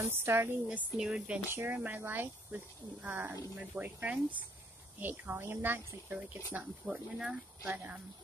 I'm starting this new adventure in my life with um, my boyfriend. I hate calling him that because I feel like it's not important enough, but um,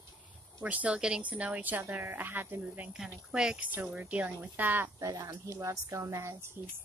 we're still getting to know each other. I had to move in kind of quick, so we're dealing with that. But um, he loves Gomez. He's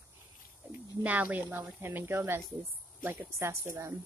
madly in love with him, and Gomez is like obsessed with him.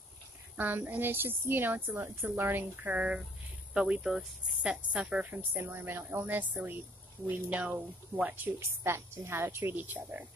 Um, and it's just you know it's a it's a learning curve, but we both set, suffer from similar mental illness, so we we know what to expect and how to treat each other.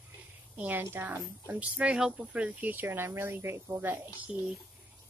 And um, I'm just very hopeful for the future, and I'm really grateful that he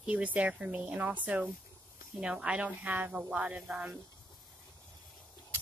he was there for me. And also, you know, I don't have a lot of um,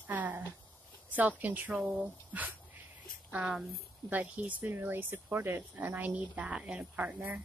uh, self control, um, but he's been really supportive, and I need that in a partner.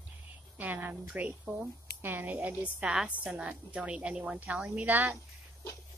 And I'm grateful, and it, it is fast, and I don't need anyone telling me that.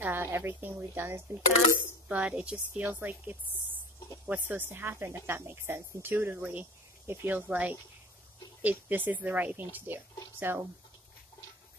Uh, everything we've done has been fast, but it just feels like it's what's supposed to happen, if that makes sense. Intuitively, it feels like it, this is the right thing to do. So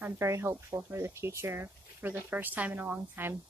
I'm very hopeful for the future for the first time in a long time.